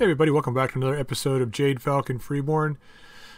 Hey everybody, welcome back to another episode of Jade Falcon Freeborn.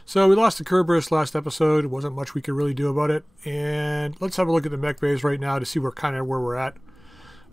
So we lost the Kerberos last episode. Wasn't much we could really do about it. And let's have a look at the mech bays right now to see where kind of where we're at.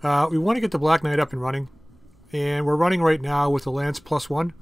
Uh, we want to get the Black Knight up and running. And we're running right now with the Lance plus one.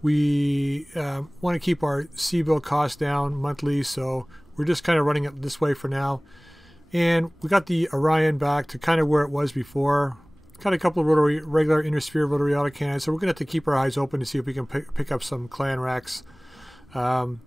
We uh, want to keep our C-bill cost down monthly, so we're just kind of running it this way for now. And we got the Orion back to kind of where it was before. Got a couple of rotary, regular inner sphere autocannons, so we're going to have to keep our eyes open to see if we can pick, pick up some clan racks. Um,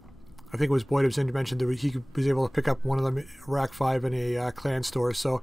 I think it was Boyd who mentioned that he was able to pick up one of them, rack 5 in a uh, clan store. So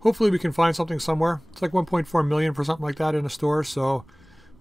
hopefully we can find something somewhere. It's like 1.4 million for something like that in a store, so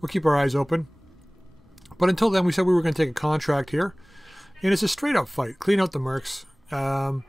we'll keep our eyes open. But until then, we said we were going to take a contract here. And it's a straight up fight. Clean out the mercs. Um,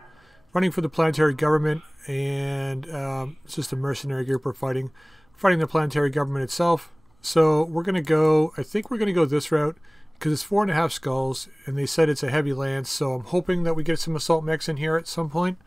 running for the planetary government and um, it's just a mercenary group we're fighting. Fighting the planetary government itself. So we're going to go, I think we're going to go this route because it's four and a half skulls and they said it's a heavy lance. So I'm hoping that we get some assault mechs in here at some point.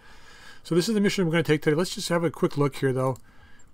So this is the mission we're going to take today. Let's just have a quick look here though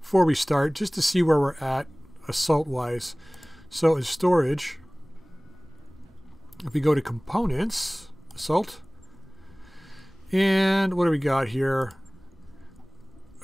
before we start just to see where we're at assault wise. So in storage, if we go to components, assault, and what do we got here?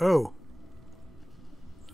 Oh.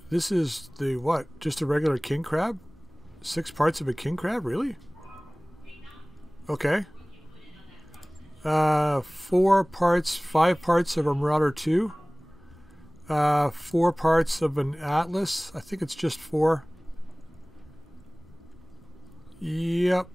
This is the what? Just a regular king crab? Six parts of a king crab? Really? Okay. Uh, four parts, five parts of a Marauder 2. Uh, four parts of an Atlas. I think it's just four. Yep.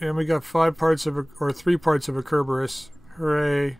And we got five parts of a, or three parts of a Kerberos. Hooray.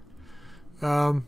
Um,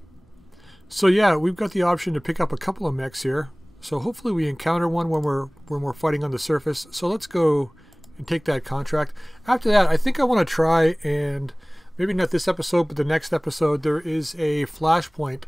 so yeah, we've got the option to pick up a couple of mechs here. So hopefully we encounter one when we're when we're fighting on the surface. So let's go and take that contract. After that, I think I want to try and maybe not this episode, but the next episode, there is a flashpoint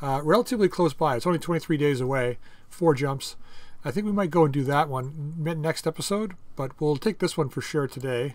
uh, relatively close by. It's only 23 days away, four jumps. I think we might go and do that one next episode, but we'll take this one for sure today.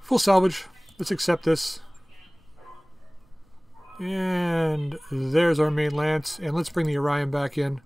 Full salvage. Let's accept this. And there's our main lance. And let's bring the Orion back in.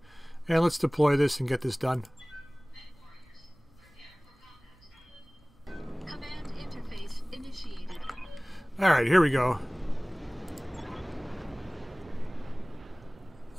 And let's deploy this and get this done. Alright, here we go.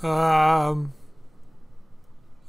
Um,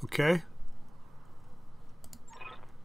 okay.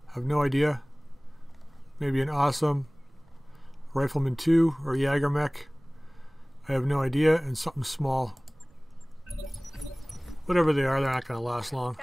I have no idea. Maybe an awesome Rifleman 2 or Jagermech. I have no idea, and something small. Whatever they are, they're not going to last long.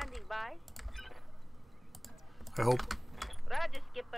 I hope.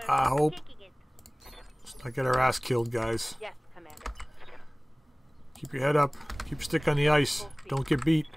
I hope. Let's not get our ass killed, guys. Yes, Commander. Keep your head up. Keep your stick on the ice. Don't get beat.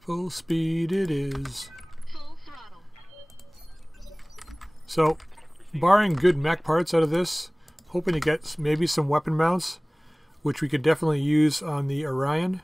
Full speed it is. So, barring good mech parts out of this, hoping to get maybe some weapon mounts, which we could definitely use on the Orion.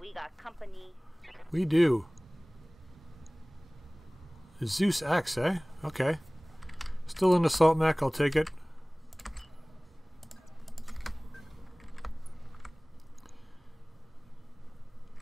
We got company. We do. Zeus X, eh? Okay. Still an assault mech, I'll take it.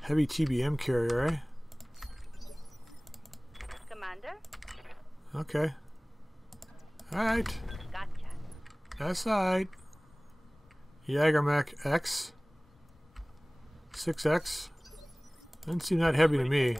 Heavy TBM carrier, eh? Commander? Okay. Alright. Gotcha. That's alright. Jagermech X. 6X. Doesn't seem that heavy to me.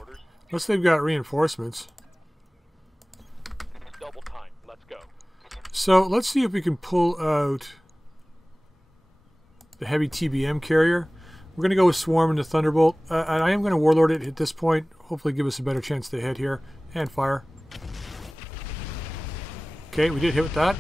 Unless they've got reinforcements. Double time. Let's go. So let's see if we can pull out the heavy TBM carrier. We're going to go with Swarm and the Thunderbolt. Uh, and I am going to Warlord it at this point. Hopefully give us a better chance to hit here. And fire. Okay, we did hit with that.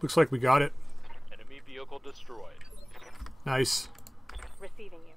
Looks like we got it. Enemy vehicle destroyed. Nice. Receiving you.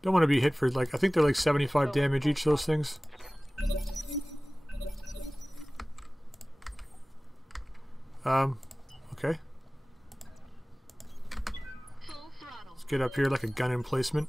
Don't want to be hit for like I think they're like 75 damage each of those things. Um okay. Let's get up here like a gun emplacement.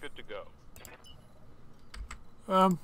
Good to go. Um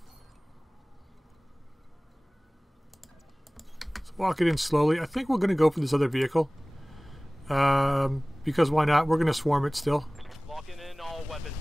walk it in slowly. I think we're going to go for this other vehicle. Um, because why not? We're going to swarm it still. Locking in all weapons.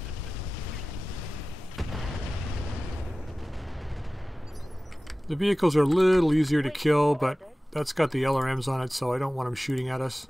The vehicles are a little easier to kill, but that's got the LRMs on it, so I don't want them shooting at us.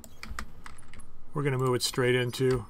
We're going to move it straight into.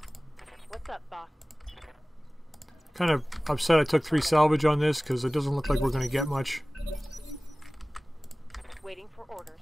What's up, boss? Kind of upset I took three salvage on this because it doesn't look like we're going to get much. Waiting for orders.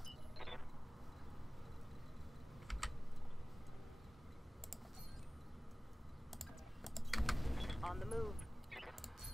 On the move.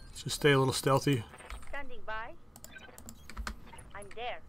Let's just stay a little stealthy. Standing by. I'm there.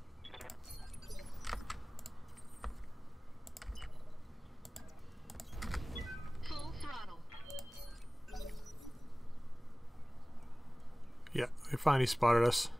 Yeah, they finally spotted us.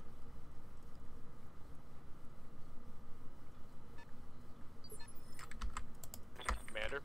Commander.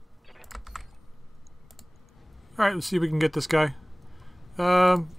Alright, let's see if we can get this guy. Um,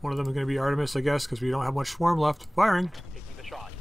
one of them is going to be Artemis, I guess, because we don't have much swarm left. Firing. Taking the shot.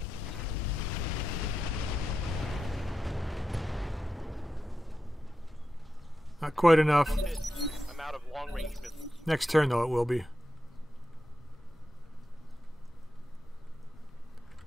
Not quite enough. I'm out of long range missiles. Next turn, though, it will be.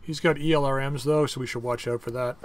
He's got ELRMs, though, so we should watch out for that.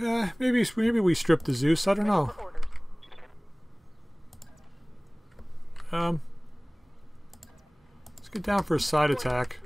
Uh, maybe maybe we strip the Zeus. I don't know. Um, let's get down for a side attack.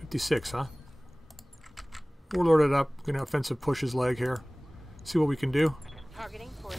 56, huh? Warlord it up. Gonna offensive push his leg here. See what we can do. Targeting for an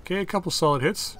Okay, a couple solid hits.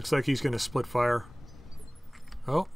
Looks like he's going to split fire. Oh,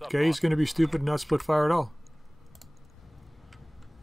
okay, he's going to be stupid and not split fire at all.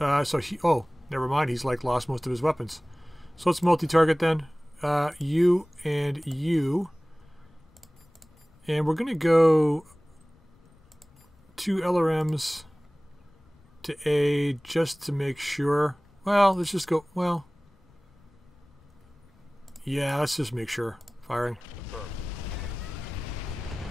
Uh, so he, oh, never mind, he's like lost most of his weapons. So let's multi-target then. Uh, you and you. And we're going to go two LRMs to A just to make sure. Well, let's just go, well. Yeah, let's just make sure. Firing.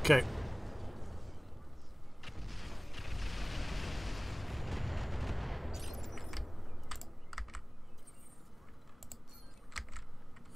Okay.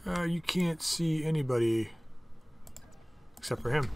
Uh, you can't see anybody except for him.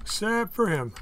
Except for him.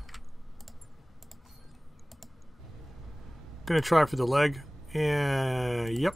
Gonna try for the leg. And yep.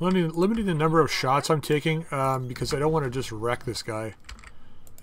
Limiting, limiting the number of shots I'm taking um, because I don't want to just wreck this guy.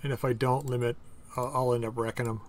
And if I don't limit, I'll, I'll end up wrecking him.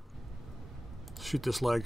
Shoot this leg.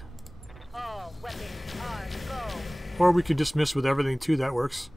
All weapons are go. Or we could just miss with everything too, that works.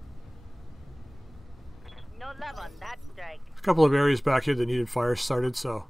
No love on that strike. A couple of areas back here that needed fire started, so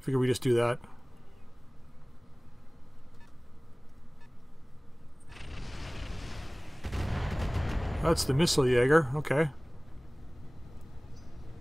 I figure we just do that. That's the missile Jaeger, okay.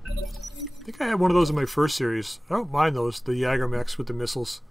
I think I had one of those in my first series. I don't mind those, the Jaeger mechs with the missiles.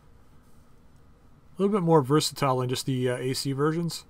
A little bit more versatile than just the uh, AC versions,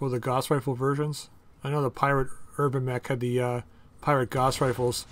or the Gauss rifle versions. I know the Pirate Urban Mech had the uh, Pirate Gauss rifles.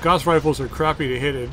Gauss rifles are crappy to hit in.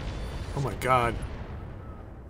Oh my god.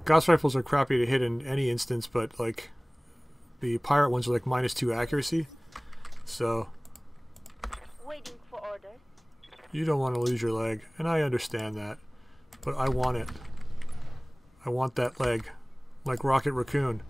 Gauss rifles are crappy to hit in any instance, but like the pirate ones are like minus two accuracy. So. You don't want to lose your leg, and I understand that. But I want it. I want that leg. Like Rocket Raccoon.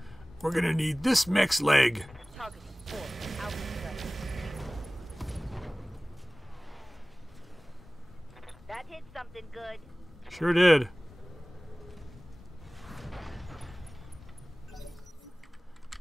We're gonna need this mech's leg. Targeting for out strike. That hit something good. Sure did.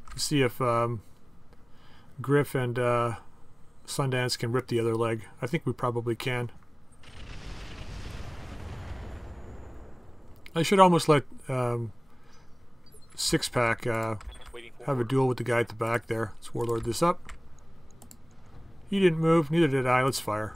Let's see if um, Griff and uh, Sundance can rip the other leg. I think we probably can. I should almost let um, Six Pack uh, have a duel with the guy at the back there. Let's warlord this up. He didn't move, neither did I. Let's fire.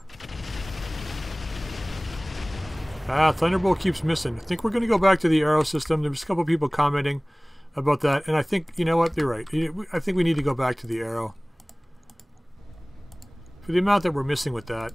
Ah, Thunderbolt keeps missing. I think we're going to go back to the arrow system. There's a couple people commenting about that. And I think, you know what, they're right. I think we need to go back to the arrow. For the amount that we're missing with that.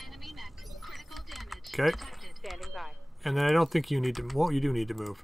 Enemy mech. Critical damage. Okay. Detected. Standing by. And then I don't think you need to, well, you do need to move.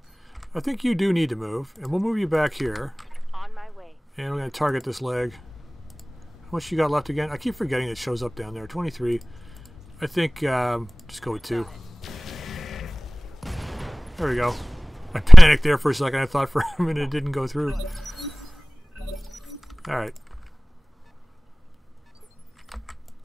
I think you do need to move. And we'll move you back here. On my way. And we're going to target this leg. How much you got left again? I keep forgetting it shows up down there. 23. I think, um, just go with two. There we go. I panicked there for a second. I thought for a minute it didn't go through. Alright.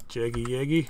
Jaggy Yaggy.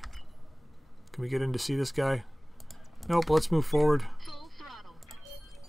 Can we get in to see this guy? Nope, let's move forward.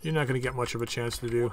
You're not going to get much of a chance to do.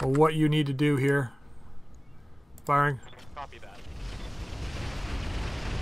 Or what you need to do here. Firing.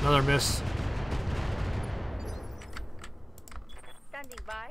Another miss. Standing by.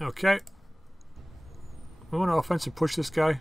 Okay. We want to offensive push this guy.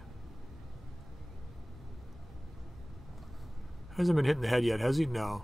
Hasn't been hitting the head yet, has he? No.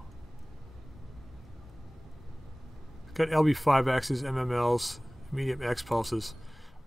Got LB5 Xs, MMLs, medium X pulses.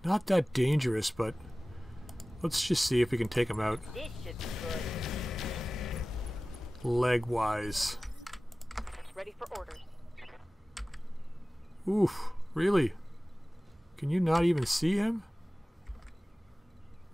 Not that dangerous, but let's just see if we can take him out This should be good. leg wise. Ready for orders. Oof, really? Can you not even see him?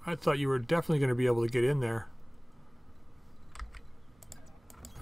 I thought you were definitely going to be able to get in there.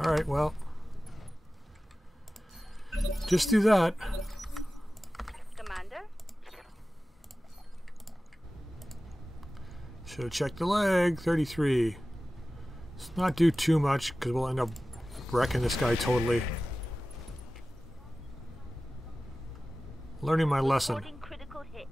Alright, well. Just do that. Commander? Should have checked the leg. 33. Let's not do too much because we'll end up wrecking this guy totally. Learning my lesson. Reporting critical hit.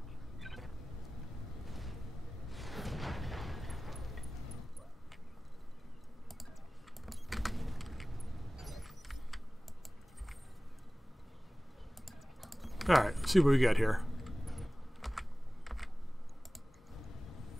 Alright, let's see what we got here.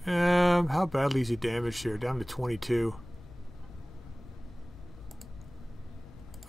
Um, how badly is he damaged here? Down to 22.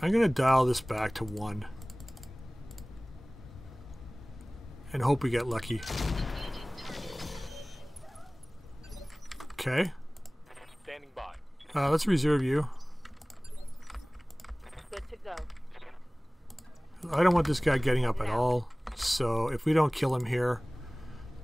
I'm going to dial this back to 1. And hope we get lucky. Okay. Standing by. Uh, let's reserve you. Good to go. I don't want this guy getting up at all. So if we don't kill him here,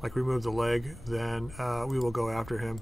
like remove the leg, then uh, we will go after him.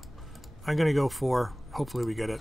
I'm going to go for, hopefully we get it.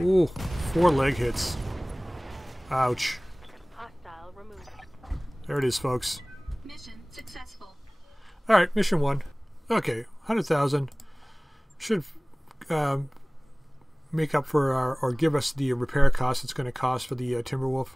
Ooh, four leg hits. Ouch. There it is, folks. Mission successful. All right, mission one. Okay, 100,000. Should um, make up for our, or give us the repair cost it's going to cost for the uh, Timberwolf.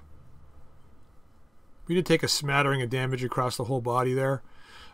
We did take a smattering of damage across the whole body there.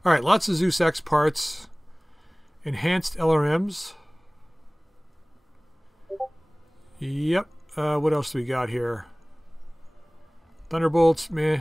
All right, lots of Zeus X parts. Enhanced LRMs. Yep. Uh, what else do we got here? Thunderbolts, meh.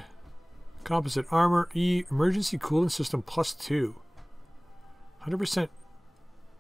Composite armor, E, emergency cooling system plus two. 100%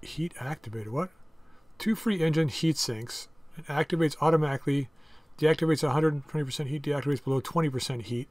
heat activated. What? Two free engine heat sinks. It activates automatically. Deactivates 120% heat. Deactivates below 20% heat.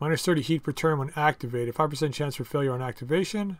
Minus 30 heat per turn when activated. 5% chance for failure on activation.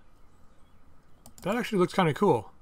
That actually looks kind of cool.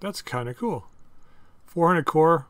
That's kind of cool. 400 core.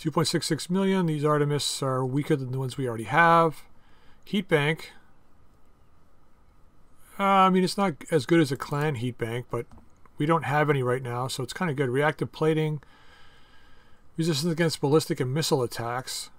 2.66 million. These Artemis are weaker than the ones we already have. Heat bank. Uh, I mean, it's not as good as a clan heat bank, but we don't have any right now, so it's kind of good. Reactive plating. Resistance against ballistic and missile attacks.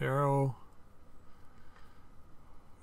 Arrow.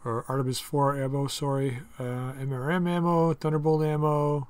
Or Artemis 4 ammo, sorry. Uh, MRM ammo, Thunderbolt ammo,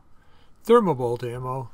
Thermobolt ammo.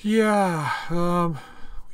Yeah, um,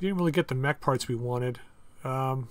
we didn't really get the mech parts we wanted. Um,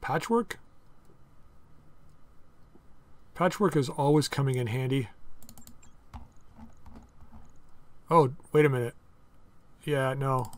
patchwork? Patchwork is always coming in handy. Oh, wait a minute. Yeah, no.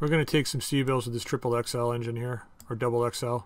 We're going to take some C-bills with this triple XL engine here, or double XL.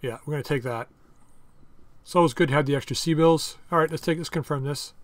Yeah, we're going to take that. It's always good to have the extra C bills. All right, let's take let's confirm this.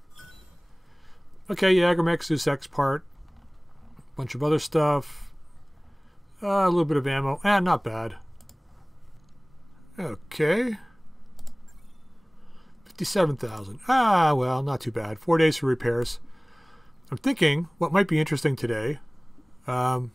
Okay, yeah, Agromech, Zeus X part, bunch of other stuff, uh, a little bit of ammo, ah, not bad. Okay, fifty-seven thousand. Ah, well, not too bad. Four days for repairs. I'm thinking what might be interesting today. Um,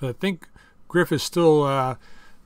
I think Griff is still uh,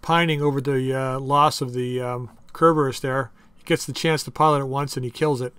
pining over the uh, loss of the um, Kerberos there. He gets the chance to pilot it once and he kills it.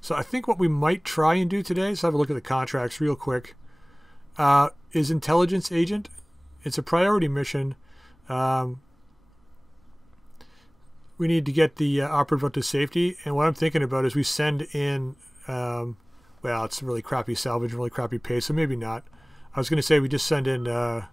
So I think what we might try and do today, let's have a look at the contracts real quick, uh, is intelligence agent. It's a priority mission. Um, we need to get the uh, operative up to safety. And what I'm thinking about is we send in, um, well, it's really crappy salvage, really crappy pay, so maybe not. I was going to say we just send in uh,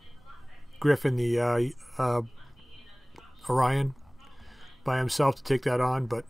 Griffin, the uh, uh, Orion, by himself to take that on, but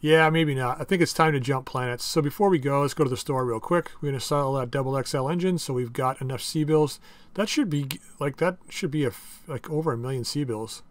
yeah, maybe not. I think it's time to jump planets. So before we go, let's go to the store real quick. We're going to sell that double XL engine, so we've got enough C bills. That should be like that should be a like over a million C bills.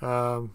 Um,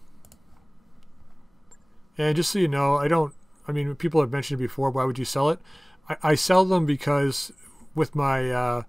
and just so you know, I don't. I mean, people have mentioned it before. Why would you sell it? I, I sell them because with my uh,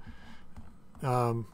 um,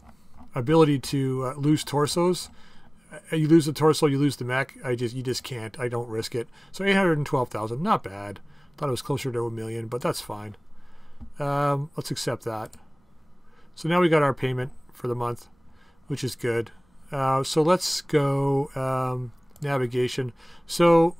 ability to uh, lose torsos, you lose the torso, you lose the mech. I just you just can't. I don't risk it. So eight hundred and twelve thousand, not bad. Thought it was closer to a million, but that's fine. Um, let's accept that. So now we got our payment for the month, which is good. Uh, so let's go um, navigation. So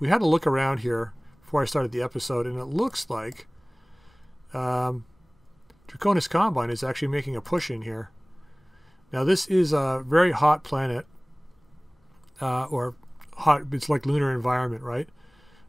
we had to look around here before I started the episode, and it looks like um, Draconis Combine is actually making a push in here. Now this is a very hot planet uh, or hot. It's like lunar environment, right?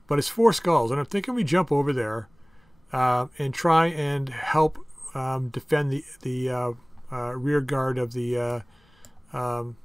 But it's four skulls, and I'm thinking we jump over there uh, and try and help um, defend the the uh, uh rear guard of the uh, um,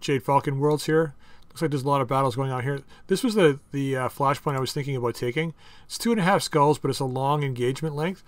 Jade Falcon worlds here. Looks like there's a lot of battles going on here. This was the the flashpoint I was thinking about taking. It's two and a half skulls, but it's a long engagement length,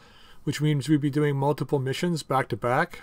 which means we'd be doing multiple missions back to back.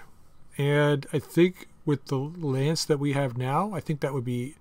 And I think with the lance that we have now, I think that would be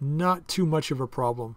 not too much of a problem.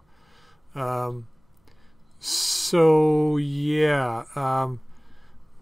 Um, so yeah, um,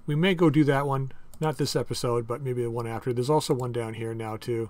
we may go do that one. Not this episode, but maybe the one after. There's also one down here now too.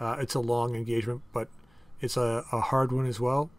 Uh, it's a long engagement, but it's a, a hard one as well.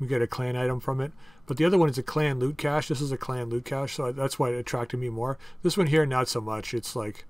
We get a clan item from it. But the other one is a clan loot cache. This is a clan loot cache, so that's why it attracted me more. This one here, not so much. It's like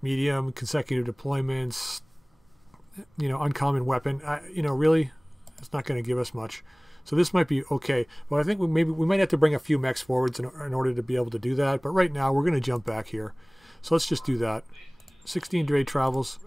medium, consecutive deployments, you know, uncommon weapon. I, you know, really, it's not going to give us much. So this might be okay, but I think we maybe we might have to bring a few mechs forwards in, in order to be able to do that. But right now, we're going to jump back here. So let's just do that. 16 day travels.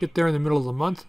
Get there in the middle of the month.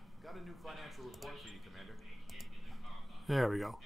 There we go.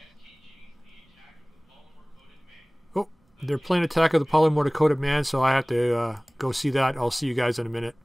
Oh, they're playing Attack of the Polymortar Coated Man, so I have to uh, go see that. I'll see you guys in a minute.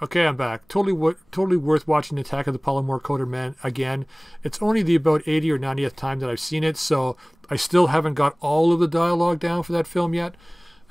Okay, I'm back. Totally, totally worth watching Attack of the Polymortar Coated Man again. It's only the about 80 or 90th time that I've seen it, so I still haven't got all of the dialogue down for that film yet.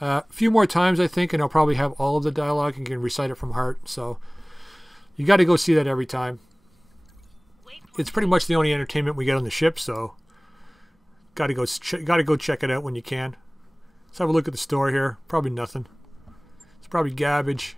A uh, few more times, I think, and I'll probably have all of the dialogue and can recite it from heart. So you got to go see that every time. It's pretty much the only entertainment we get on the ship, so got to go got to go check it out when you can. Let's have a look at the store here. Probably nothing. It's probably garbage.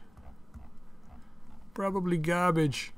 Probably garbage.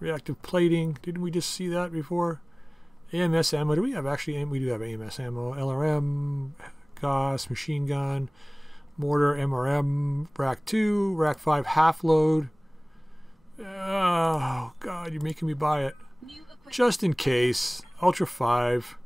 Reactive plating. Didn't we just see that before? AMS ammo. Do we have actually? We do have AMS ammo. LRM, Gauss, machine gun, mortar, MRM, rack 2, rack 5 half load. Oh, God, you're making me buy it. Just in case. Ultra 5.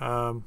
Um,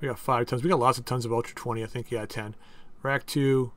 we got 5 tons. We got lots of tons of Ultra 20. I think, yeah, 10. Rack 2.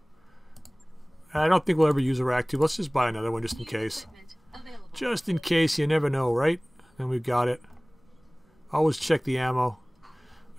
I don't think we'll ever use a rack two. Let's just buy another one just in case. Just in case, you never know, right? And we've got it. Always check the ammo.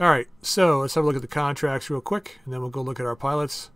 Alright, so let's have a look at the contracts real quick, and then we'll go look at our pilots.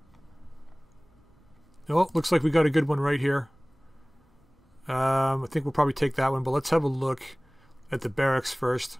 Oh, looks like we got a good one right here. Um, I think we'll probably take that one, but let's have a look at the barracks first.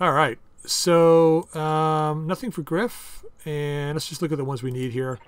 All right. So um, nothing for Griff, and let's just look at the ones we need here.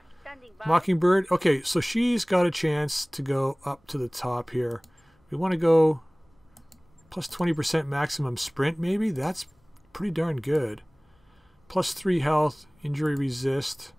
Mockingbird. Okay, so she's got a chance to go up to the top here. We want to go plus 20% maximum sprint, maybe? That's pretty darn good. Plus 3 health, injury resist,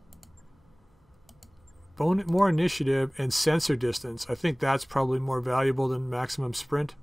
bone, more initiative, and sensor distance. I think that's probably more valuable than maximum sprint.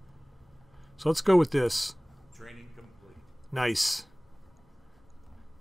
So let's go with this. Training complete. Nice.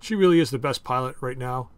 She really is the best pilot right now.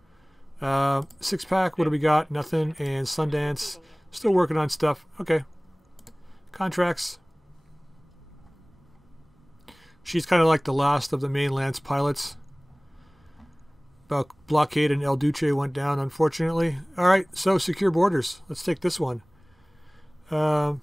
Uh, six pack, what do we got? Nothing. And Sundance, still working on stuff. Okay. Contracts. She's kind of like the last of the main Lance pilots. Blo- Blockade and El Duce went down, unfortunately. All right, so secure borders. Let's take this one. Um,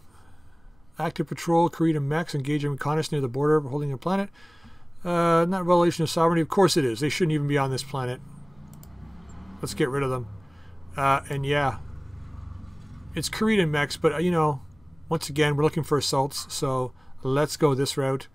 active patrol, Kurita mechs engaging reconnaissance near the border, holding a planet. Uh, not violation of sovereignty. Of course it is. They shouldn't even be on this planet. Let's get rid of them. Uh, and yeah, it's Kurita mechs, but uh, you know, once again, we're looking for assaults, so let's go this route.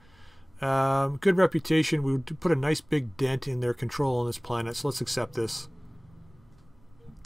Um, good reputation. We would put a nice big dent in their control on this planet, so let's accept this.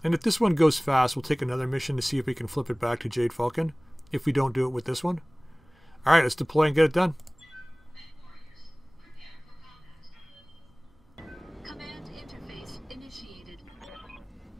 And if this one goes fast, we'll take another mission to see if we can flip it back to Jade Falcon. If we don't do it with this one. All right, let's deploy and get it done.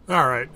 All right.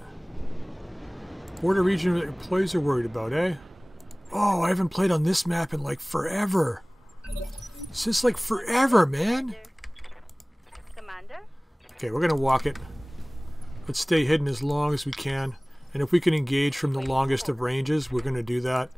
Border region that employees are worried about, eh? Oh, I haven't played on this map in like forever. Since like forever, man. Commander. Okay, we're gonna walk it. Let's stay hidden as long as we can. And if we can engage from the longest of ranges, we're gonna do that.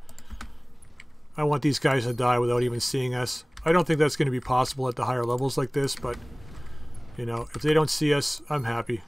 I want these guys to die without even seeing us. I don't think that's gonna be possible at the higher levels like this, but you know, if they don't see us, I'm happy.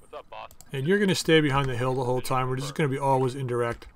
What's up, boss? And you're going to stay behind the hill the whole time. We're just going to be always indirect.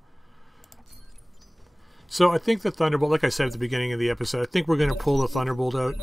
So I think the Thunderbolt, like I said at the beginning of the episode, I think we're going to pull the Thunderbolt out.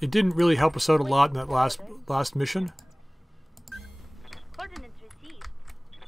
It didn't really help us out a lot in that last last mission.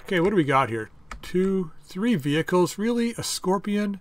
Okay, what do we got here? Two, three vehicles. Really? A Scorpion,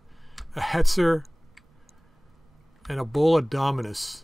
a Hetzer, and a Bola Dominus,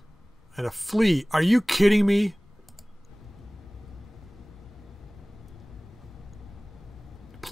and a Flea. Are you kidding me?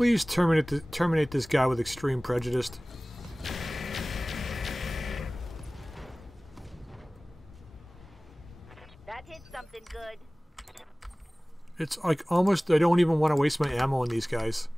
Please terminate the, terminate this guy with extreme prejudice. That hit something good. It's like almost I don't even want to waste my ammo on these guys.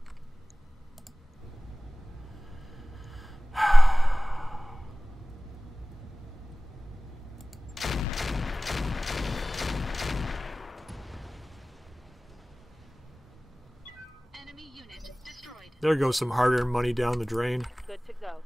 There goes some hard-earned money down the drain. Good to go.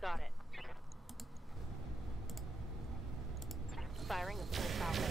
Got it. Firing a full falcon.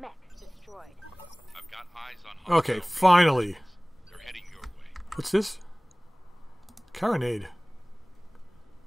Mech destroyed. I've got eyes on Okay, finally. They're heading your way. What's this? Carronade.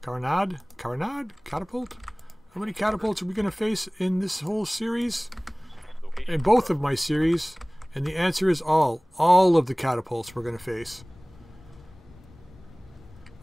Carronade? Carronade? Catapult? How many catapults are we going to face in this whole series? In both of my series. And the answer is all. All of the catapults we're going to face.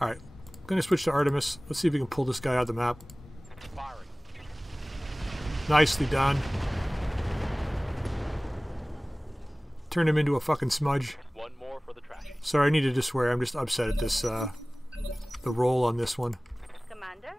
Alright. I'm going to switch to Artemis. Let's see if we can pull this guy out of the map. Nicely done. Turn him into a fucking smudge. One more for the. Sorry, I needed to swear. I'm just upset at this, uh, the roll on this one. Commander.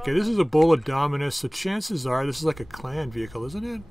Okay, this is a Bola Dominus, so chances are this is like a clan vehicle, isn't it?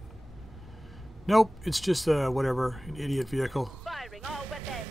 Nope, it's just a whatever, an idiot vehicle. Firing all weapons.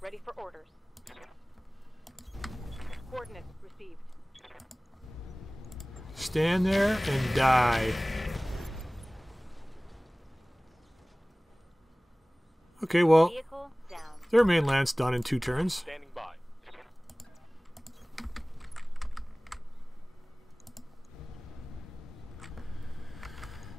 Ready for orders. Coordinates received. Stand there and die. Okay, well, their main lance done in two turns. Standing by.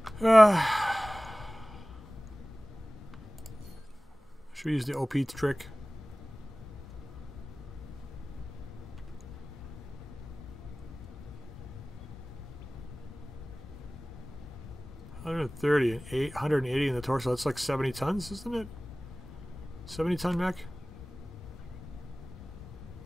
Uh, should we use the OP trick? 130 and eight hundred and eighty in the torso. That's like 70 tons, isn't it? 70 ton mech?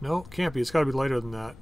No, can't be. It's got to be lighter than that.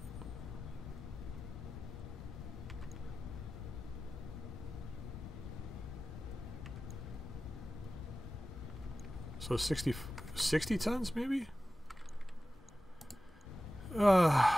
So 60, 60 tons, maybe? Uh,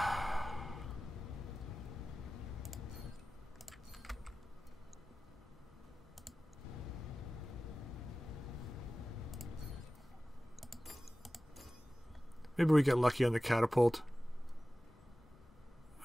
maybe we get lucky on the catapult.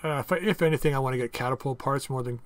Uh, if, I, if anything, I want to get catapult parts more than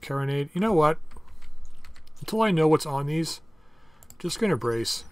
carronade. You know what? Until I know what's on these, just going to brace.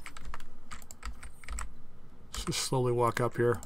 Just slowly walk up here.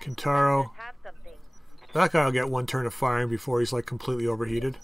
Kintaro. That guy will get one turn of firing before he's like completely overheated.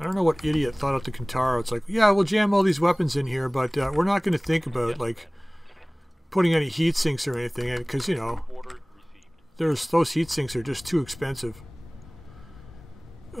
I don't know what idiot thought up the Kintaro. It's like, yeah, we'll jam all these weapons in here, but uh, we're not going to think about like putting any heat sinks or anything, because you know, there's those heat sinks are just too expensive.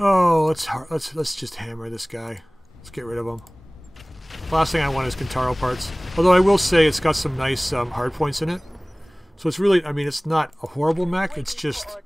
Oh, let's let's let's just hammer this guy. Let's get rid of him. Last thing I want is Kintaro parts. Although I will say it's got some nice um, hard points in it. So it's really, I mean, it's not a horrible mech. It's just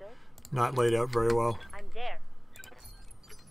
not laid out very well. I'm there.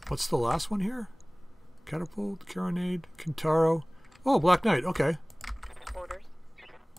What's the last one here? Catapult, Carronade, Kintaro. Oh, Black Knight. Okay.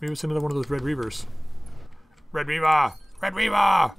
Maybe it's another one of those Red Reavers. Red Reaver! Red Reaver!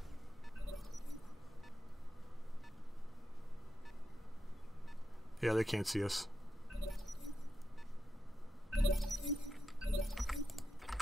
Yeah, they can't see us.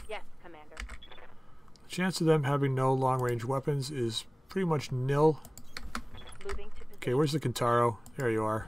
Yes, Commander. The chance of them having no long-range weapons is pretty much nil. Okay, where's the Kintaro? There you are.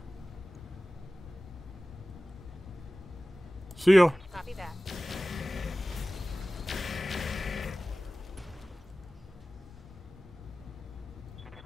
See ya. Copy that.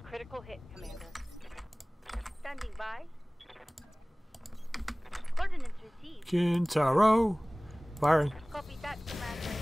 Critical hit, Commander. Standing by. Coordinates received. Kintaro. Firing. Copy that, Commander.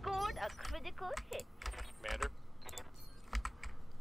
Scored a critical hit. Commander,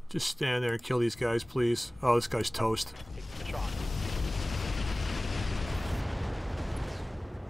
Just stand there and kill these guys, please. Oh, this guy's toast. taking the shot.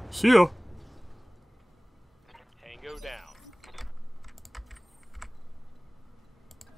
See ya. Tango down.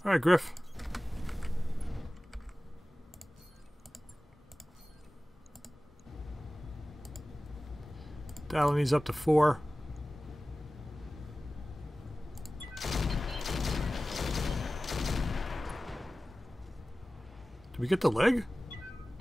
All right, Griff. Dialing these up to four. Did we get the leg?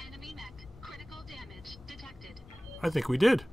Enemy mech. Critical damage detected. I think we did.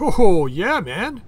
Oh, yeah, man.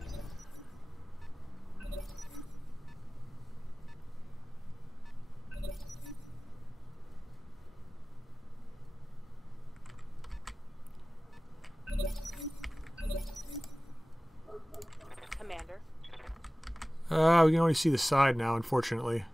Commander. Uh, we can only see the side now, unfortunately.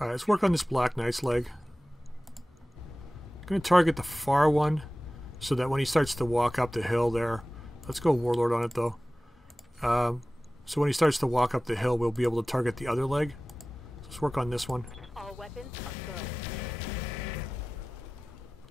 Alright, let's work on this Black Knight's leg. I'm going to target the far one so that when he starts to walk up the hill there, let's go Warlord on it though. Um, so when he starts to walk up the hill, we'll be able to target the other leg. Let's work on this one. All weapons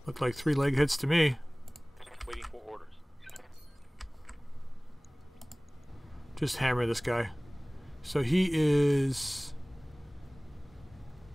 Looked like three leg hits to me. Waiting for orders. Just hammer this guy. So he is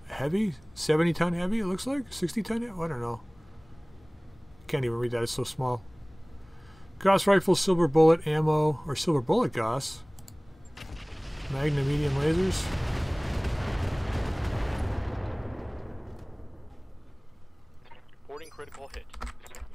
heavy, 70 ton heavy. It looks like 60 ton. I don't know. Can't even read that. It's so small. Gauss rifle, silver bullet ammo, or silver bullet Gauss. Magnum medium lasers. Reporting critical hit.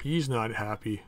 He's not happy.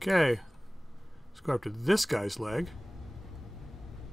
Okay. Let's go after this guy's leg.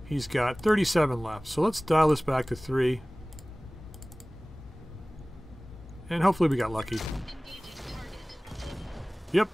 He's got 37 left. So let's dial this back to 3. And hopefully we got lucky. Yep.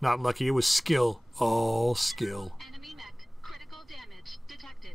Not lucky. It was skill. All skill. Enemy mech. Critical damage detected.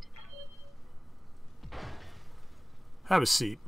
Have a seat.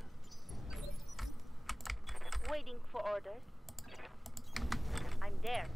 Waiting for orders. I'm there.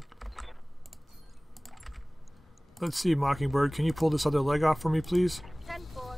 Let's see, Mockingbird. Can you pull this other leg off for me, please? Ten four.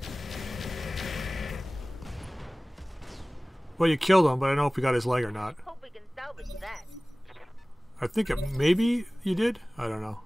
Well, you killed him, but I don't know if we got his leg or not. Hope we can salvage that. I think it, maybe you did. I don't know.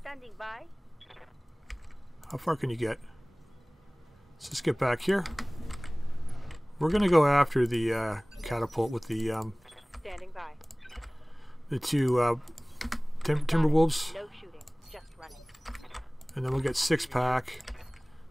Standing by. How far can you get? Let's just get back here. We're gonna go after the uh, catapult with the um, Standing by. the two uh, tim- Timberwolves, No shooting. Just running. and then we'll get six pack.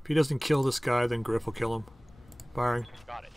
If he doesn't kill this guy, then Griff will kill him. Firing. Got it.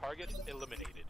Target eliminated.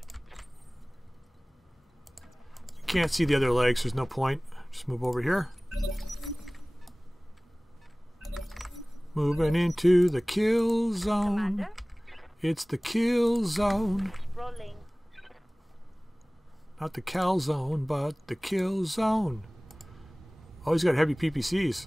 Can't see the other legs. There's no point. Just move over here. Moving into the kill zone. Commander. It's the kill zone. Rolling. Not the cal zone, but the kill zone. Oh, he's got heavy PPCs.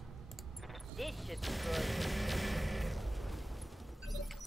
This should be.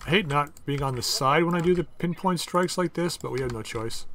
I hate not being on the side when I do the pinpoint strikes like this, but we have no choice.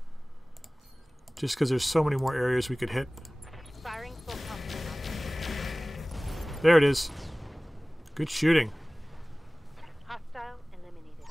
Just because there's so many more areas we could hit. Firing full complement. There it is. Good shooting. Hostile eliminated.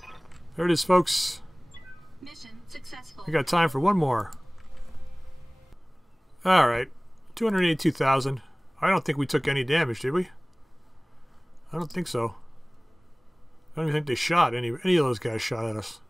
There it is, folks. Mission successful. We got time for one more. Alright. 282,000. I don't think we took any damage, did we? I don't think so. I don't even think they shot any any of those guys shot at us.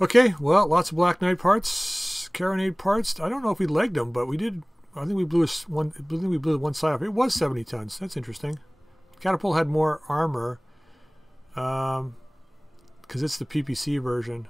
Okay, well, lots of Black Knight parts, carronade parts. I don't know if we legged them, but we did. I think we blew us one. I think we blew one side off. It was 70 tons. That's interesting. Catapult had more armor, um, because it's the PPC version.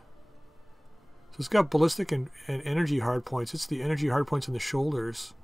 So it's got ballistic and, and energy hard points. It's the energy hard points on the shoulders.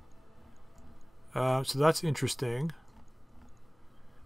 Uh, so that's interesting.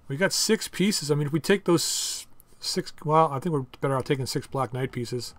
We got six pieces. I mean, if we take those six, well, I think we're better off taking six Black Knight pieces.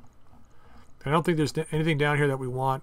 I don't think there's anything down here that we want.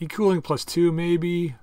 E-cooling plus two, maybe.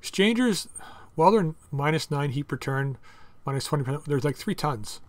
Exchangers, well, they're minus nine heat per turn, minus 20%. There's like three tons.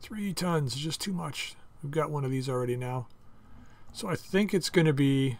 Three tons is just too much. We've got one of these already now. So I think it's going to be...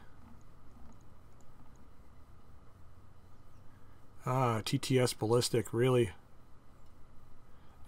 Ah, TTS Ballistic, really.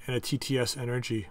And a TTS Energy.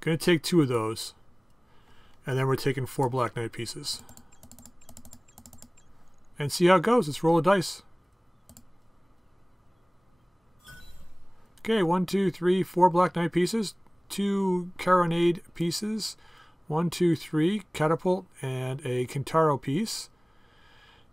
Gonna take two of those. And then we're taking four Black Knight pieces. And see how it goes. Let's roll a dice. Okay, one, two, three, four Black Knight pieces, two Carronade pieces, one, two, three Catapult, and a Kintaro piece.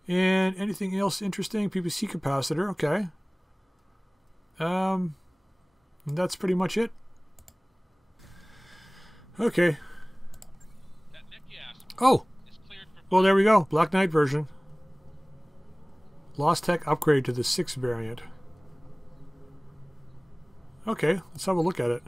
And anything else interesting? PPC capacitor, okay. Um, that's pretty much it. Okay. Oh, well, there we go. Black Knight version. Lost Tech upgrade to the 6 variant. Okay, let's have a look at it.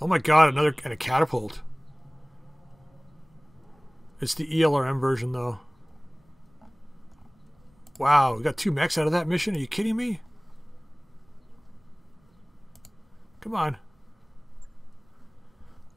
Oh my god, another and a catapult. It's the ELRM version though. Wow, we got two mechs out of that mission. Are you kidding me? Come on.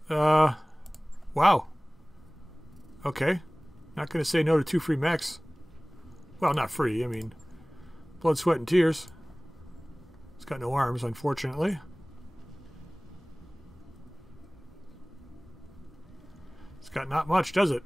Uh, wow. Okay. Not going to say no to two free mechs. Well, not free. I mean, blood, sweat, and tears. It's got no arms, unfortunately. It's got not much, does it?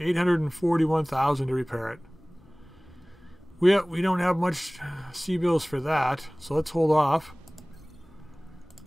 841,000 to repair it. We, we don't have much C-bills for that, so let's hold off.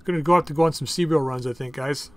Gonna go have to go on some C-bill runs, I think, guys.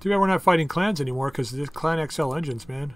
Too bad we're not fighting clans anymore, because this Clan XL engines, man.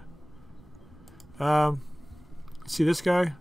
Um, see this guy?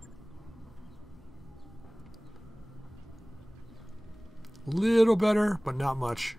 Little better, but not much.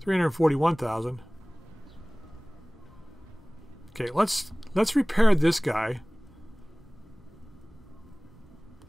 341,000. Okay, let's let's repair this guy.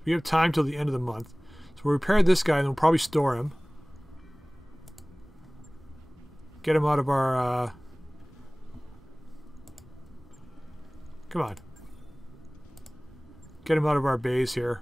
We have time till the end of the month. So we'll repair this guy and we'll probably store him. Get him out of our... Uh... Come on. Get him out of our base here.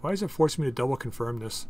Why is it forcing me to double confirm this?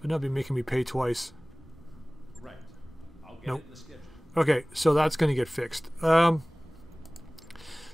But not be making me pay twice. Right. I'll get Nope. it in the schedule. Okay, so that's going to get fixed. Um,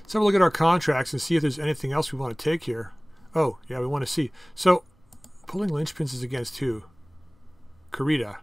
let's have a look at our contracts and see if there's anything else we want to take here. Oh, yeah, we want to see. So, pulling linchpins is against who? Kurita.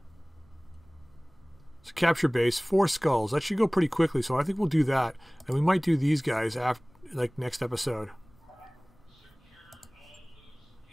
So capture base, four skulls. That should go pretty quickly, so I think we'll do that. And we might do these guys after, like next episode.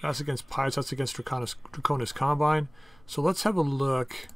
That's against Pirates, that's against Draconis, Draconis Combine. So let's have a look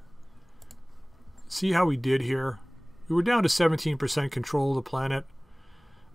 see how we did here. We were down to 17% control of the planet.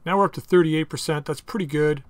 Now we're up to 38%. That's pretty good.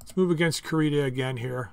Let's move against Kurita again here.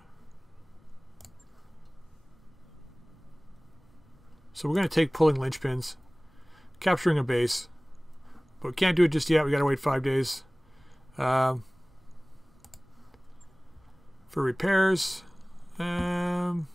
So we're going to take pulling linchpins, capturing a base. But we can't do it just yet. we got to wait five days. Um, for repairs. Um,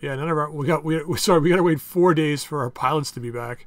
yeah, none of our we got we sorry we got to wait four days for our pilots to be back.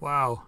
Wow.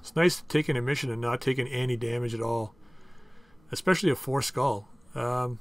It's nice taking a mission and not taking any damage at all, especially a four skull. Um,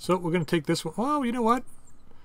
so we're gonna take this one. Oh, you know what?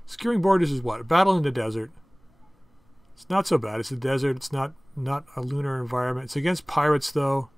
Securing borders is what? A battle in the desert. It's not so bad. It's a desert. It's not not a lunar environment. It's against pirates though.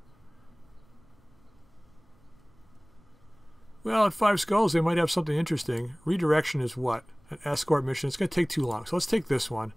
Well, at five skulls, they might have something interesting. Redirection is what? An escort mission. It's going to take too long. So let's take this one.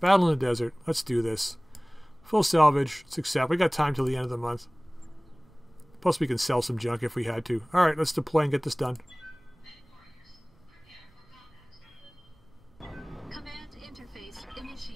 Battle in the desert. Let's do this. Full salvage. Accept. We got time till the end of the month. Plus, we can sell some junk if we had to. All right, let's deploy and get this done.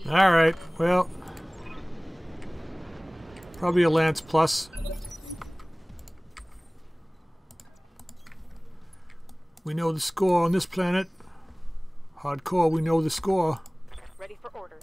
Initiated. All right. Well, probably a Lance Plus. We know the score on this planet. Hardcore, we know the score. Ready for orders.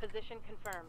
Position confirmed.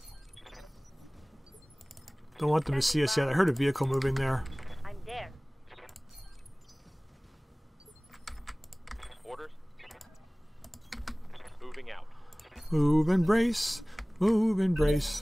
Don't want them to see us yet. I heard a vehicle moving there. Orders. Moving out. Move and brace, move and brace.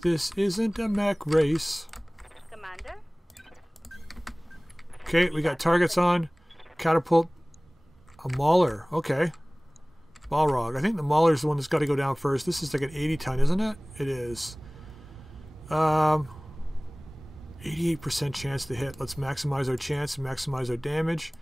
This isn't a mech race. Commander? Okay, we got targets on. Catapult. A Mauler. Okay. Balrog. I think the Mauler is the one that's got to go down first. This is like an 80 ton, isn't it? It is. Um, 88% chance to hit. Let's maximize our chance and maximize our damage.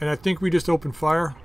And I think we just open fire.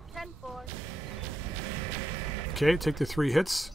10 4. Okay, take the three hits.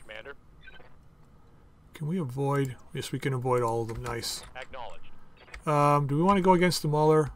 Commander. Can we avoid? Yes, we can avoid all of them. Nice. Acknowledged. Um, do we want to go against the Mauler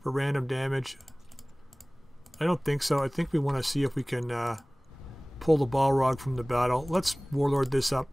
for random damage? I don't think so. I think we want to see if we can uh, pull the Balrog from the battle. Let's Warlord this up.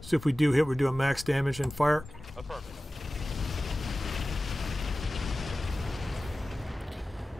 So if we do hit, we're doing max damage and fire.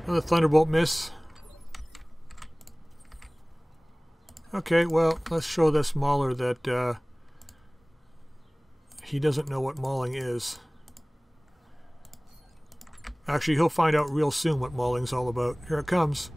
Another Thunderbolt miss. Okay, well, let's show this Mauler that uh, he doesn't know what mauling is. Actually, he'll find out real soon what mauling's all about. Here it comes.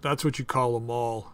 That's what you call a maul.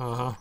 Uh-huh.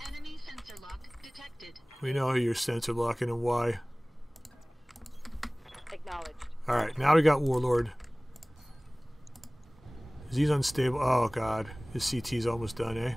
We know you're sensor locking and why. Acknowledged. Alright, now we got Warlord. Is he's unstable? Oh god. His CT's almost done, eh?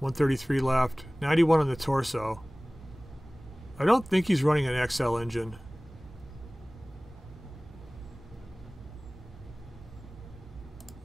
133 left. 91 on the torso. I don't think he's running an XL engine.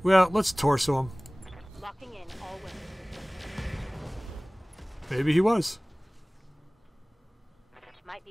Well, let's torso him. Locking in all windows. Maybe he was.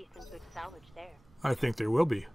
Might be some good salvage there. I think there will be.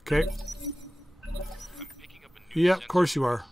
Okay. I'm picking up a new Yeah, of course you are.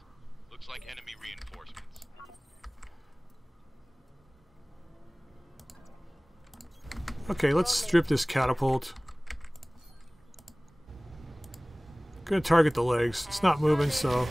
Looks like enemy reinforcements. Okay, let's strip this catapult. Gonna target the legs. It's not moving, so...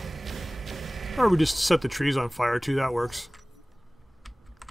Or we just set the trees on fire too, that works.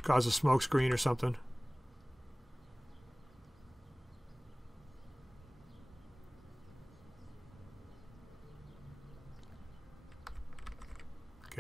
Cause a smoke screen or something.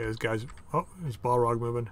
This guy's... Oh, his Balrog moving.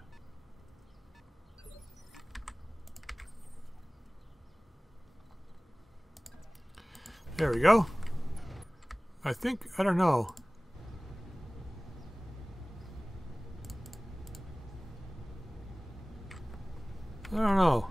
There we go. I think, I don't know. I don't know.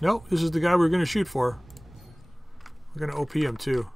Nope, this is the guy we are going to shoot for. We're going to OP him too.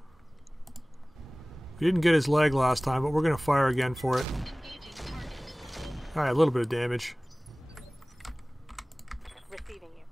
We didn't get his leg last time, but we're going to fire again for it. Alright, a little bit of damage. Receiving you.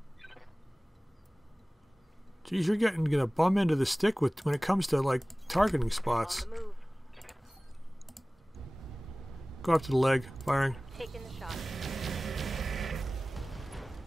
Geez, you're getting gonna bum into the stick with when it comes to like targeting spots. On the move. Go up to the leg, firing. Taking the shot.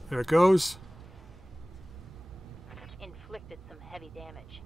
There it goes. Inflicted some heavy damage.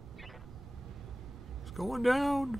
It's going down.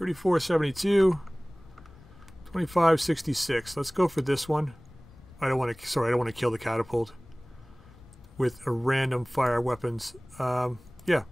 3472. 2566. Let's go for this one. I don't want to. Sorry, I don't want to kill the catapult with a random fire weapons. Um, yeah,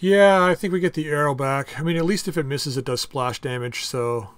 yeah. I think we get the arrow back. I mean, at least if it misses, it does splash damage. So.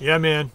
Yeah, man.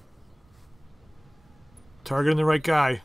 Targeting the right guy.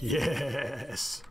Yes.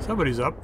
Somebody's up.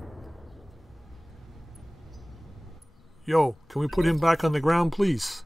Yo, can we put him back on the ground, please?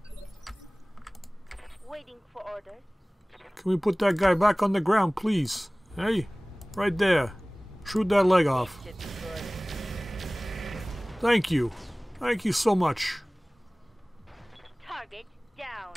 Waiting for orders. Can we put that guy back on the ground, please? Hey, right there. Shoot that leg off. Should be good. Thank you. Thank you so much. Target down.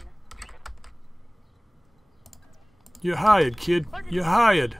You're hired, kid. You're hired.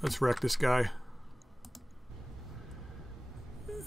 Let's wreck this guy.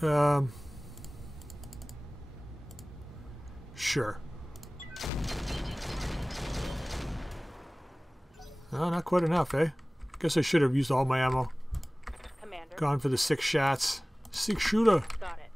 Um, sure. Oh, not quite enough, eh? Guess I should have used all my ammo. Commander. Gone for the six shots. Six shooter. Got it.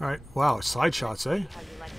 Alright, wow, side shots, eh? Like?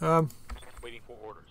Um, Waiting for orders.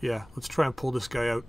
yeah, let's try and pull this guy out.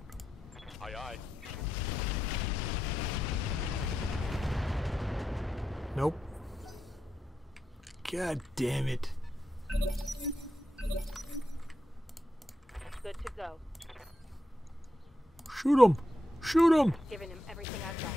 Nope. God damn it. Good to go. Shoot him! Shoot him! Giving him everything I've got.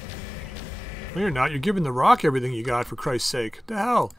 No, you're not. You're giving the rock everything you got, for Christ's sake. The hell?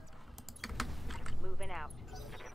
Moving out.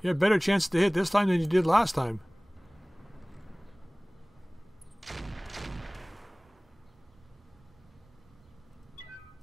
You had better chance to hit this time than you did last time.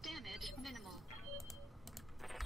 Damage minimal.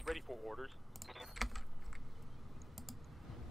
Ready for orders.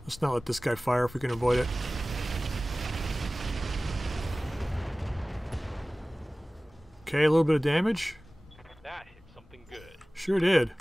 Let's not let this guy fire if we can avoid it. Okay, a little bit of damage. That hit something good. Sure did.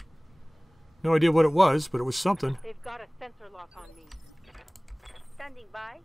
No idea what it was, but it was something. They've got a sensor lock on me. Standing by.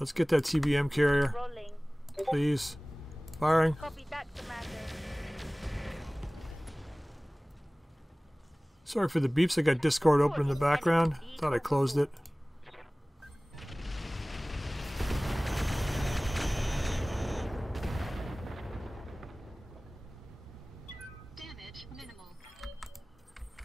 Let's get that TBM carrier, Rolling. please. Firing. Copy that, Commander. Sorry for the beeps. I got Discord open in the background. Thought I closed it.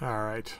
All right.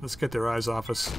Let's get their eyes off us.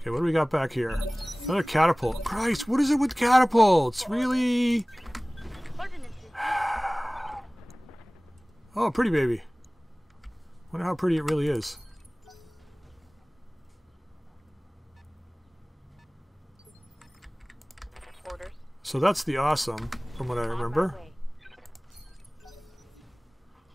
Okay, what do we got back here? Another catapult. Christ, what is it with catapults? Really? oh, pretty baby. Wonder how pretty it really is. So that's the awesome, from what I remember.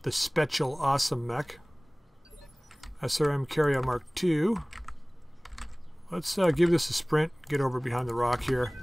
The Special Awesome Mech. SRM Carrier Mark II. Let's uh, give this a sprint. Get over behind the rock here.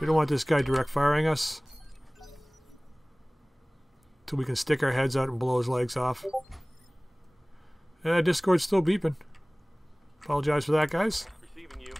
We don't want this guy direct firing us. Till we can stick our heads out and blow his legs off. Uh, Discord's still beeping. Apologize for that, guys. Receiving you.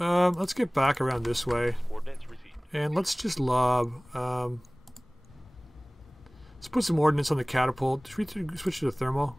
Um, let's get back around this way. And let's just lob. Um, let's put some ordnance on the catapult. Should we switch to the thermal?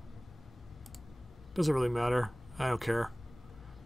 Doesn't really matter. I don't care.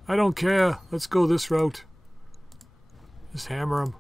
I don't care. Let's go this route. Just hammer him.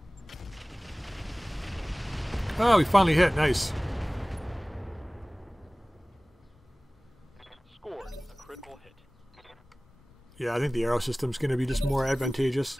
Oh, we finally hit. Nice. Scored. A critical hit. Yeah, I think the arrow system's going to be just more advantageous.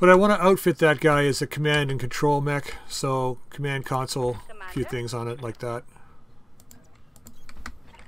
But I want to outfit that guy as a command and control mech, so command console, a few things on it like that.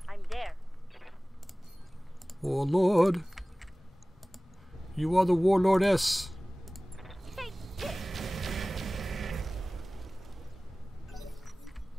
I'm there. Oh, Warlord. You are the warlordess.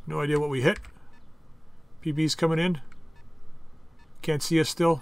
No idea what we hit. PB's coming in. Can't see us still.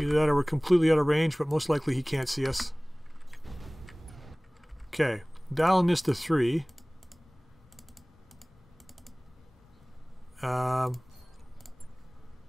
Either that or we're completely out of range, but most likely he can't see us. Okay, dialing this to three. Um,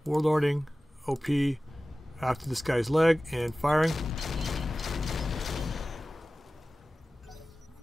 warlording, OP, after this guy's leg, and firing.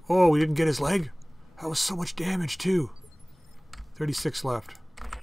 Oh, we didn't get his leg? That was so much damage, too. 36 left.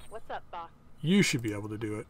What's up, boss? You should be able to do it.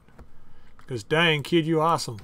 Because dang, kid, you awesome.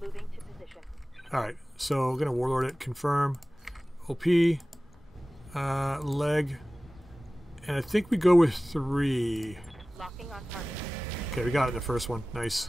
Moving to position. Alright, so we're going to warlord it. Confirm. OP. Uh, leg. And I think we go with three. Locking on target. Okay, we got it in the first one. Nice.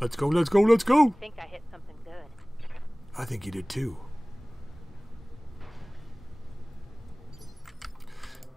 Let's go, let's go, let's go! I Think I hit something good. I think you did too.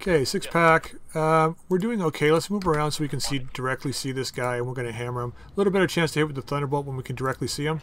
Okay, six pack. Um, we're doing okay. Let's move around so we can see directly see this guy, and we're going to hammer him. A little better chance to hit with the thunderbolt when we can directly see him.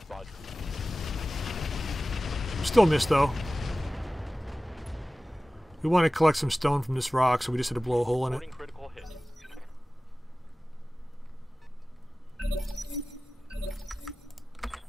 Still missed though. We want to collect some stone from this rock, so we just had to blow a hole in it. Reporting critical hit.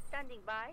Standing by.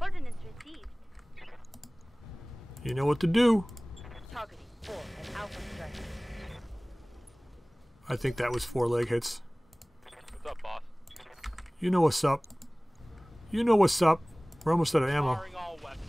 Ordinance received. You know what to do. Targeting full and alpha strike. I think that was four leg hits. What's up, boss? You know what's up. You know what's up. We're almost out of ammo. Firing all weapons.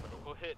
Critical hit,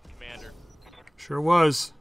Sure was.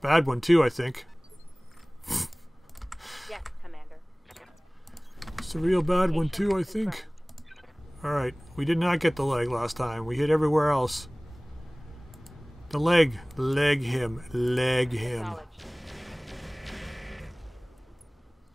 Bad one too, I think. Yes, Commander. It's a real bad one too, I think. Alright, we did not get the leg last time. We hit everywhere else. The leg. Leg him. Leg him.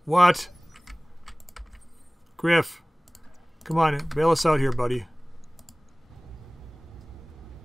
What? Griff. Come on, bail us out here, buddy.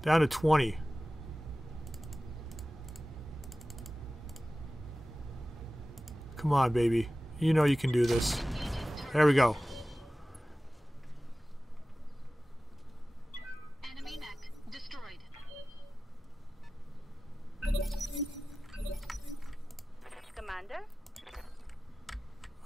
Down to 20. Come on, baby. You know you can do this. There we go.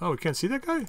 Oh, we can't see that guy?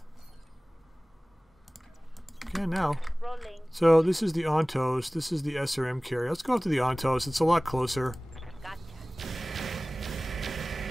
Can now. Rolling. So this is the Ontos. This is the SRM carrier. Let's go up to the Ontos. It's a lot closer. Gotcha.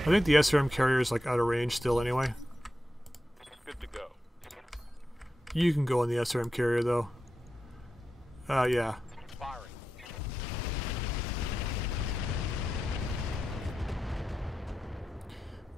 I think the SRM carrier is like out of range still anyway. Good to go. You can go on the SRM carrier though. Uh, yeah. Firing.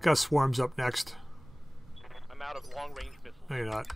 Got swarms up next. Out of long range missiles. No, you're not.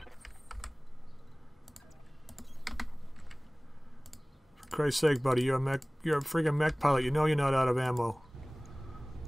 For Christ's sake, buddy, you're a mech, you're a friggin' mech pilot. You know you're not out of ammo.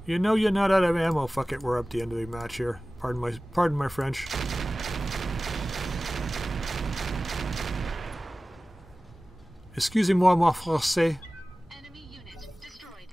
You know you're not out of ammo. Fuck it, we're up the end of the match here. Pardon my, pardon my French. Excusez-moi, mon français. Enemy unit destroyed.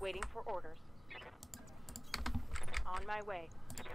Waiting for orders. On my way.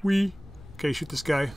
We. Okay, shoot this guy.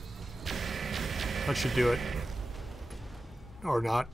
That should do it. Or not.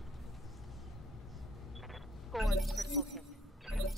Critical hit.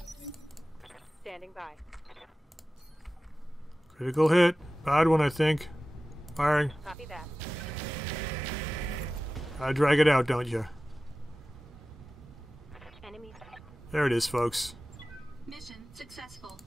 Standing by. Critical hit. Bad one, I think. Firing. Copy that. I drag it out, don't you? Enemies. There it is, folks. Mission successful.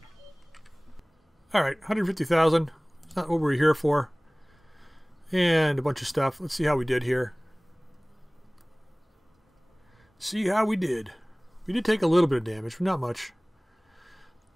All right, 150,000. Not what we're here for. And a bunch of stuff. Let's see how we did here. See how we did. We did take a little bit of damage, but not much.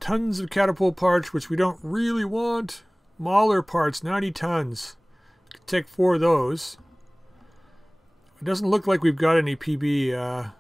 Tons of catapult parts, which we don't really want. Mauler parts, 90 tons. Could take four of those. It doesn't look like we've got any PB uh,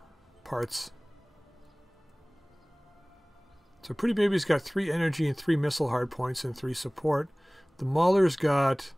parts. So Pretty Baby's got three energy and three missile hard points and three support. The Mauler's got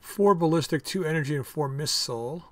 four ballistic, two energy, and four missile.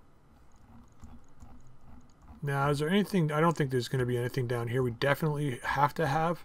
Now, is there anything? I don't think there's going to be anything down here. We definitely have to have.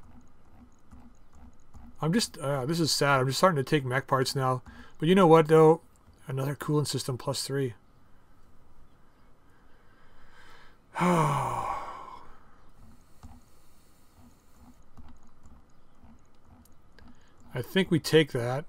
I'm just. Uh, this is sad. I'm just starting to take mech parts now. But you know what, though? Another coolant system plus three. I think we take that.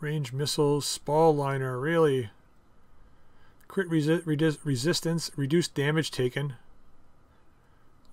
Range missiles, spall liner, really. Crit resi resistance, reduced damage taken.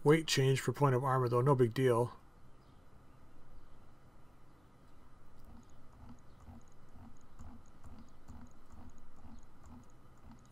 Weight change for point of armor, though, no big deal.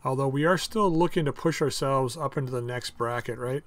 Although we are still looking to push ourselves up into the next bracket, right?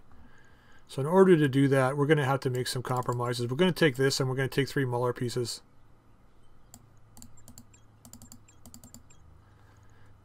So in order to do that, we're going to have to make some compromises. We're going to take this and we're going to take three Mauler pieces.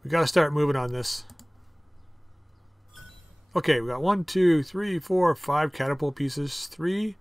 We got to start moving on this. Okay, we got one, two, three, four, five catapult pieces. Three,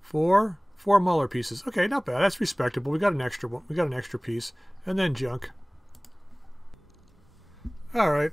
four, four Mauler pieces. Okay, not bad. That's respectable. We got an extra one. We got an extra piece. And then junk. All right.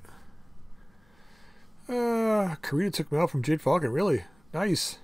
Uh, Kurita took me out from Jade Falcon. Really? Nice.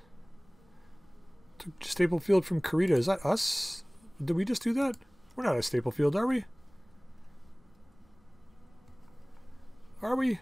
Took Stapelfeld from Kurita. Is that us? Did we just do that? We're not at Stapelfeld, are we? Are we?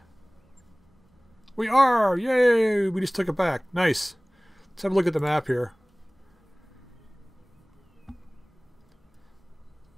We are! Yay! We just took it back. Nice. Let's have a look at the map here.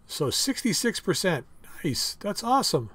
So 66%. Nice. That's awesome.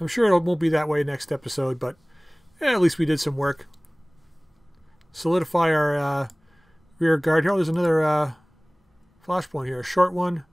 I'm sure it won't be that way next episode, but yeah, at least we did some work. Solidify our uh, rear guard here. Oh, there's another uh, flashpoint here. A short one.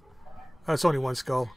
That's only one skull.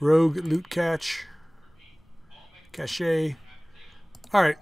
Rogue loot catch. Cache. Alright.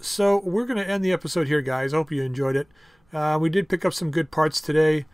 So we're going to end the episode here, guys. I hope you enjoyed it. Uh, we did pick up some good parts today.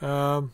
Um,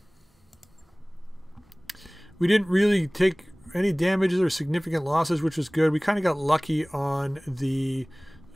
we didn't really take any damages or significant losses, which was good. We kind of got lucky on the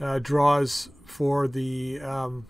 uh, draws for the um,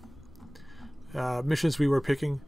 uh, missions we were picking.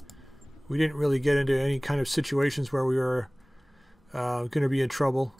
We didn't really get into any kind of situations where we were uh, going to be in trouble.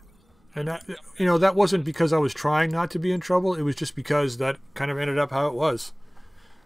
And that, you know, that wasn't because I was trying not to be in trouble. It was just because that kind of ended up how it was.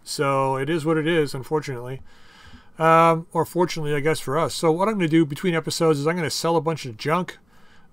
So it is what it is, unfortunately. Um, or fortunately, I guess, for us. So what I'm going to do between episodes is I'm going to sell a bunch of junk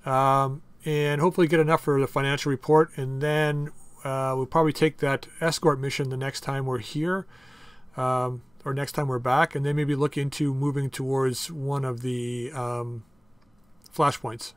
um, and hopefully get enough for the financial report. And then uh, we'll probably take that escort mission the next time we're here. Um, or next time we're back. And then maybe look into moving towards one of the um, flashpoints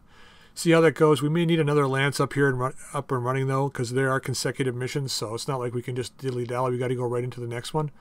see how that goes. We may need another lance up here and run, up and running though, because there are consecutive missions, so it's not like we can just diddly dally. We got to go right into the next one.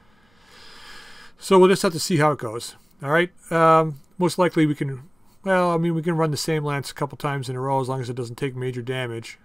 So we'll just have to see how it goes. All right. Um, most likely we can. Well, I mean, we can run the same lance a couple times in a row as long as it doesn't take major damage.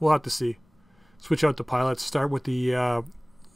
We'll have to see. Switch out the pilots. Start with the uh,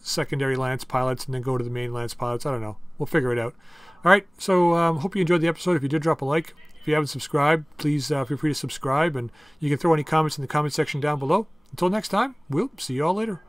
secondary lance pilots and then go to the main lance pilots. I don't know. We'll figure it out. All right. So um, hope you enjoyed the episode. If you did, drop a like. If you haven't subscribed, please uh, feel free to subscribe, and you can throw any comments in the comment section down below. Until next time, we'll see you all later.